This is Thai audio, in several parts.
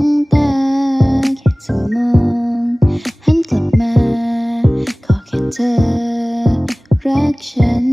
งตาแค่จะมองหันกลับมา ขอแค่เธอ รักฉัน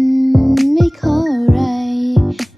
ไม่ขออะไร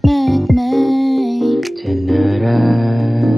มากมาเธอน่ารั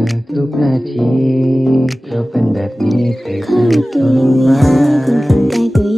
กทุกนาทีเราเป็นแบบนี้เคยคุ้นตัวไว้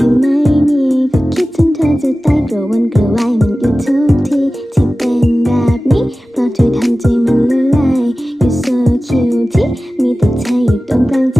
มีแต่เธออยู่ตรงกลางใจ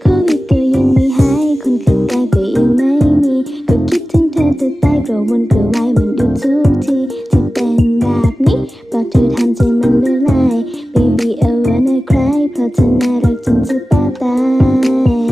โควิดก็ยังไม่หายคนข้างกายก็ยังไม่มี ก็คิดถึงเธอจะตายกลัวนกลัวายมันอยู่ทุกทีที่เป็นแบบนี้เพราะเธอทำใจมันละลาย Baby I wanna cry เพราะเธอน่ารักจนจะบ้าตา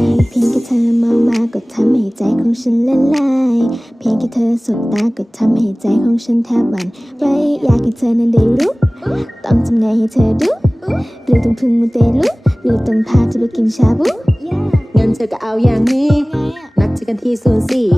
ยเพียงแค่เธอมองมาก็ทำให้ใจของฉันละลายเพียงแค่เธอสบตาก็ทำให้ใจของฉันแทบหวั่นไหวอยากให้เธอนั้นได้รู้ ต้องทำไงให้เธอดูหรือต้องพึ่งมูเตลู หรือต้องพาเธอไปกินชาบูเงินเธอก็เอาอย่างนี้ นัดเจอกันที่ศูนย์สี่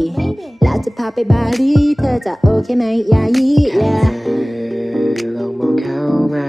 แล้วจะพาไปบารีเธอจะโอเคไหมยายียาเธอลองมองเข้ามา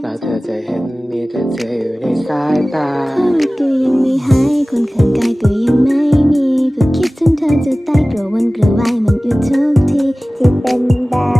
แล้วเธอจะเห็นมีแต่เธออยู่ในสายตาโควิดก็ยังไม่หายคนข้างกายก็ยังไม่มี ก็คิดถึงเธอจะตายกลัววันกลัววายมันอยู่ทุกทีที่เป็นแบบ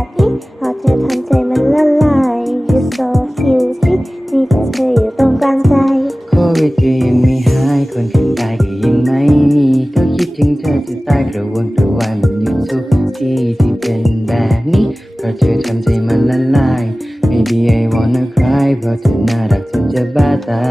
วิดก็ยังไม่หายคนข้างกายก็ยังไม่มีก็คิดถึงเธอจะตายกระวนกระวายมันอยู่ทุกที่ที่เป็นแบบนี้เพราะเธอทำใจมันละลาย Maybe I wanna cry เพราะเธอน่ารักจนจะบ้าตา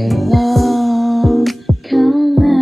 ยลองเข้ามา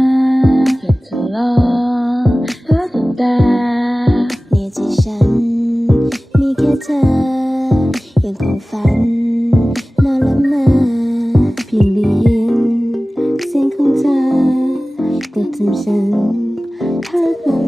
แค่เธอลองเพื่อตัวตาในใจฉัน มีแค่เธอยังคงฝัน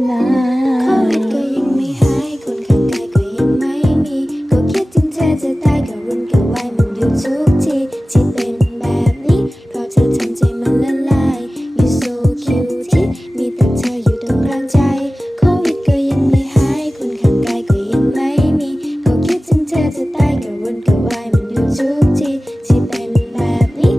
love.